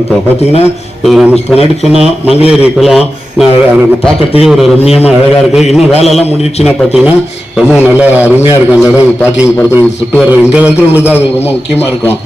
இப்போ பார்த்தீங்கன்னா இது நம்ம முன்னாடி சொன்னோம் மங்களேரி குளம் நான் அது பார்க்கறதுக்கே ஒரு ரம்மியமாக அழகாக இருக்குது இன்னும் வேலையெல்லாம் முடிஞ்சிச்சுன்னா பார்த்தீங்கன்னா ரொம்ப நல்லா அருமையாக இருக்கும் அந்த இடம். பார்க்கிங் போகிறதுக்கு சுட்டு வர்றது இங்கே இருக்கிறவங்களுக்கு தான் அது ரொம்ப முக்கியமாக இருக்கும்.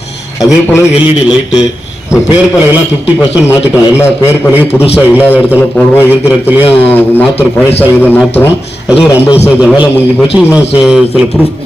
அதே போல் எல்இடி லைட்டு இப்போ பேர் பலகைலாம் ஃபிஃப்டி பர்சன்ட் மாற்றிட்டோம் எல்லா பேர் பலகையும் புதுசாக இல்லாத இடத்துல போடுறோம். இருக்கிற இடத்துலையும் மாற்றுறோம் பழசாக இதை மாற்றுறோம் அது ஒரு ஐம்பது சதவீதம். வேலை முடிஞ்சு போச்சு. இன்னும் சில ப்ரூஃப்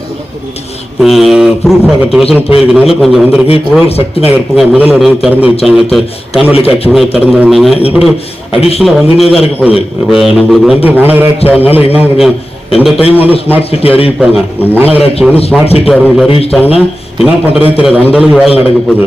ப்ரூஃப் பார்க்கறதுக்கோசரம் போயிருக்கனால கொஞ்சம் வந்திருக்கு. இப்போ சக்தி நகர் பூங்கா முதல் உடனே திறந்து வச்சாங்க. காணொலி காட்சி முன்னாடி திறந்து வந்தாங்க. இதுபடி அடிஷ்னலாக வந்துனே தான் இருக்க போகுது. இப்போ நம்மளுக்கு வந்து மாநகராட்சி அதனால இன்னும் கொஞ்சம் எந்த டைம் வந்து ஸ்மார்ட் சிட்டி அறிவிப்பாங்க. நம்ம மாநகராட்சி வந்து ஸ்மார்ட் சிட்டி அறிவி அறிவிச்சிட்டாங்கன்னா என்ன பண்ணுறதுன்னு தெரியாது. அந்தளவுக்கு வேலை நடக்க போகுது.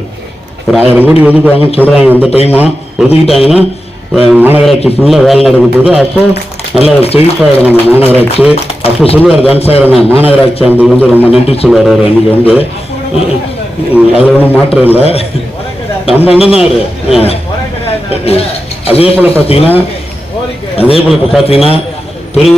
ஒரு ஆயிரம் கோடி ஒதுக்குவாங்கன்னு சொல்கிறாங்க எந்த டைமாக ஒதுக்கிட்டாங்கன்னா மாநகராட்சிக்குள்ளே மாநகராட்சி ஃபுல்லாக வேலை நடக்கும்போது அப்போது அப்போ நல்ல ஒரு செழிப்பாக நம்ம மாநகராட்சி அப்போ சொல்லுவார் தனசாகரன் மாநகராட்சி அந்த வந்து ரொம்ப நன்றி சொல்லுவார் அவர் அன்றைக்கி வந்து. அது ஒன்றும் மாற்றம் இல்லை. நம்ம அண்ணன் அவர். அதே போல் பார்த்தீங்கன்னா அதே போல் இப்போ பார்த்தீங்கன்னா பெரு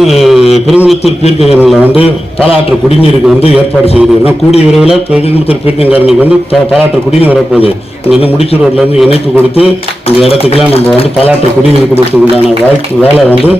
பெருங்குளத்தூர் பீர்க்கங்கரில் வந்து பாலாற்று குடிநீருக்கு வந்து ஏற்பாடு செய்திருக்கிறோம் கூடிய விரைவில் பெருங்குளத்தூர் பீர்க்கங்கரணிக்கு வந்து பாலாற்று குடிநீர் வரப்போகுது. இங்கே வந்து முடிச்சு ரோட்லேருந்து இணைப்பு கொடுத்து இந்த இடத்துக்குலாம் நம்ம வந்து பாலாற்று குடிநீர் கொடுத்து உண்டான வாய்ப்பு வேலை வந்து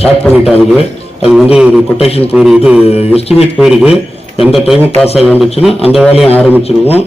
ஸ்டார்ட் பண்ணிட்டோம் அதுக்கு அது வந்து ஒரு கொட்டேஷன் போயிருக்கு இது எஸ்டிமேட் போயிருக்கு எந்த டைமும் பாஸ் ஆகி வந்துச்சுன்னா அந்த வேலையும் ஆரம்பிச்சிருவோம்.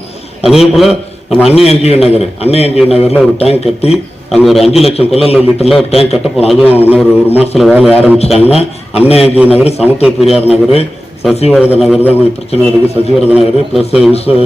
அதே போல் நம்ம அன்னை என்ஜிஓ நகர் அன்னை என்ஜிஓ நகரில் ஒரு டேங்க் கட்டி அங்கே ஒரு அஞ்சு லட்சம் கொள்ளல மீட்டரில் ஒரு டேங்க் கட்ட போகிறோம் அதுவும் இன்னொரு ஒரு மாதத்தில் வேலை ஆரம்பிச்சிட்டாங்கன்னா அன்னையாஜி நகர் சமத்துவ பெரியார் நகர் சசிவரத நகர் தான் கொஞ்சம் பிரச்சனை இருக்குது சசிவரத நகர் ப்ளஸ் விஸ்வ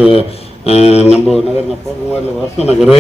நம்ம நகர் நான் போகும்போது வசந்த நகர்.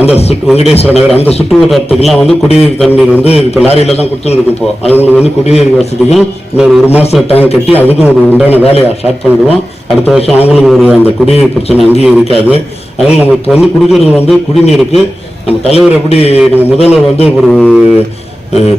அந்த சுற்று வெங்கடேஸ்வர நகர் அந்த சுற்று வட்டாரத்துக்குலாம் வந்து குடிநீர் தண்ணீர் வந்து இப்போ லாரியில் தான் கொடுத்துன்னு இருக்கும் இப்போ. அவங்களுக்கு வந்து குடிநீர் வசதிக்கும் இன்னொரு ஒரு மாதம் டேங்க் கட்டி அதுக்கும் ஒரு உண்டான வேலையை ஸ்டார்ட் பண்ணிடுவோம். அடுத்த வருஷம் அவங்களுக்கு ஒரு அந்த குடிநீர் பிரச்சனை அங்கேயும் இருக்காது. அதனால் நம்ம இப்போ வந்து குடிக்கிறது வந்து குடிநீருக்கு நம்ம தலைவர் எப்படி நம்ம முதல்வர் வந்து ஒரு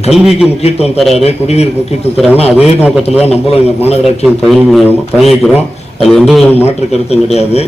கல்விக்கு முக்கியத்துவம் தராரு குடிநீருக்கு முக்கியத்துவம் தராங்கன்னா அதே நோக்கத்தில் தான் நம்மளும் எங்கள் மாநகராட்சியும் பயன் பயணிக்கிறோம். அது எந்த மாற்று கருத்தும் கிடையாது.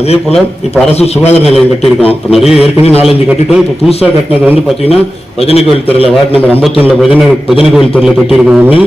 அதே போல் இப்போ அரசு சுகாதார நிலையம் கட்டியிருக்கோம். இப்போ நிறைய ஏற்கனவே நாலஞ்சு கட்டிட்டோம். இப்போ புதுசாக கட்டினது வந்து பார்த்தீங்கன்னா பஜனை கோயில் தெருவில் வார்டு நம்பர் ஐம்பத்தொன்னில் பஜனை பஜனை கோயில் தெருவில் கட்டியிருக்கோம் ஒன்று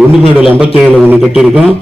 குண்டுமேடில் ஐம்பத்தி ஏழில் ஒன்று கட்டியிருக்கோம்.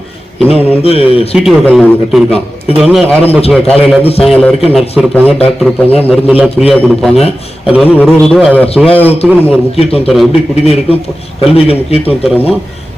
இன்னொன்று வந்து சிடிஓ ஒன்று கட்டியிருக்கோம் இது வந்து ஆரம்ப காலையிலேருந்து சாயங்காலம் வரைக்கும் நர்ஸ் இருப்பாங்க டாக்டர் இருப்பாங்க மருந்தெல்லாம் ஃப்ரீயாக கொடுப்பாங்க. அது வந்து ஒரு ஒரு ரூபா அதை சுகாதாரத்துக்கும் நம்ம ஒரு முக்கியத்துவம் தரோம் எப்படி குடிநீருக்கும் கல்விக்கு முக்கியத்துவம் தரோமோ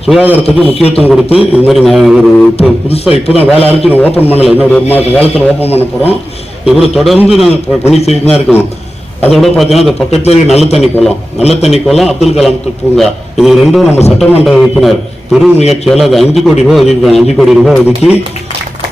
சுகாதாரத்துக்கு முக்கியத்துவம் கொடுத்து இது மாதிரி நான் ஒரு இப்போ புதுசாக இப்போ தான் வேலை ஆரம்பிச்சு நான் ஓப்பன் பண்ணலை. இன்னொரு ஒரு மாத காலத்தில் ஓப்பன் பண்ண போகிறோம் இது தொடர்ந்து நாங்கள் பணி செய்து தான் இருக்கோம் அதோட பார்த்தீங்கன்னா அந்த பக்கத்துலேயே நல்ல தண்ணி குளம். நல்ல தண்ணி குளம் அப்துல் கலாம் பூங்கா. இது ரெண்டும் நம்ம சட்டமன்ற உறுப்பினர் பெரும் முயற்சியால் அது அஞ்சு கோடி ரூபாய் ஒதுக்கிருக்காங்க அஞ்சு கோடி ரூபாய் ஒதுக்கி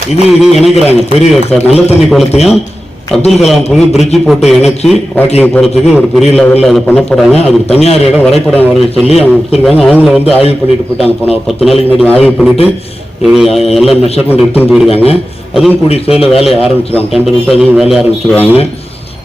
இது இது இணைக்கிறாங்க. பெரிய ச- நல்ல தண்ணி குளத்தையும் அப்துல் கலாம் பூங்கா பிரிட்ஜு போட்டு இணைச்சி வாக்கிங் போகிறதுக்கு ஒரு பெரிய லெவலில் அதை பண்ண போகிறாங்க அதுக்கு தனியார் இடம் வரைபடம் வரைய சொல்லி அவங்க கொடுத்துருக்காங்க. அவங்கள வந்து ஆய்வு பண்ணிட்டு போயிட்டாங்க. போன பத்து நாளைக்கு முன்னாடி ஆய்வு பண்ணிட்டு எல்லாம் எல்லா மெஷர்மெண்ட் எடுத்துன்னு போயிருக்காங்க. அதுவும் கூடிய சைடில் வேலையை ஆரம்பிச்சிருவாங்க. டெண்டர் விட்டு அதுவும் வேலையை ஆரம்பிச்சிருவாங்க.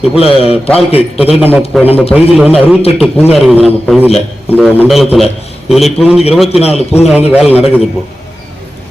இதுபோல் பார்க்கு கிட்டத்தட்ட நம்ம இப்போ நம்ம பகுதியில் வந்து அறுபத்தெட்டு பூங்கா இருக்குது நம்ம பகுதியில் நம்ம மண்டலத்தில். இதில் இப்போ வந்து இருபத்தி நாலு பூங்கா வந்து வேலை நடக்குது இப்போ.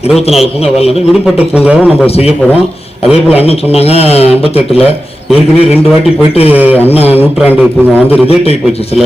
இருபத்தி நாலு பூங்கா வேலை நடக்குது. விடுபட்ட பூங்காவும் நம்ம செய்ய போகிறோம் அதே போல் அண்ணன் சொன்னாங்க ஐம்பத்தெட்டில் ஏற்கனவே ரெண்டு வாட்டி போயிட்டு அண்ணா நூற்றாண்டு பூங்கா வந்து ரிஜெக்ட் ஆகி போச்சு. சில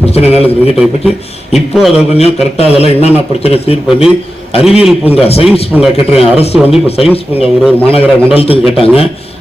பிரச்சனைனால ரிஜெக்ட் ஆகி போச்சு. இப்போ அதை கொஞ்சம் கரெக்டாக அதெல்லாம் என்னென்ன பிரச்சனை சீர் பண்ணி அறிவியல் பூங்கா சயின்ஸ் பூங்கா கேட்டிருக்காங்க அரசு வந்து இப்போ சயின்ஸ் பூங்கா ஒரு ஒரு மாநகர மண்டலத்துக்கு கேட்டாங்க.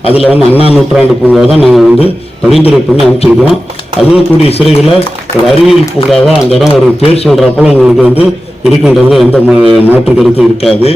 அதில் வந்து அண்ணா நூற்றாண்டு பூங்கா தான் நாங்கள் வந்து பரிந்துரை பண்ணி அனுப்பிச்சிருக்கோம் அதுவும் கூடிய சிறையில் ஒரு அறிவியல் பூங்காவாக அந்த இடம் ஒரு பேர் சொல்கிறப்போ உங்களுக்கு வந்து இருக்கின்றது எந்த மாற்று கருத்தும் இருக்காது.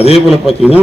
அதே போல் பார்த்தீங்கன்னா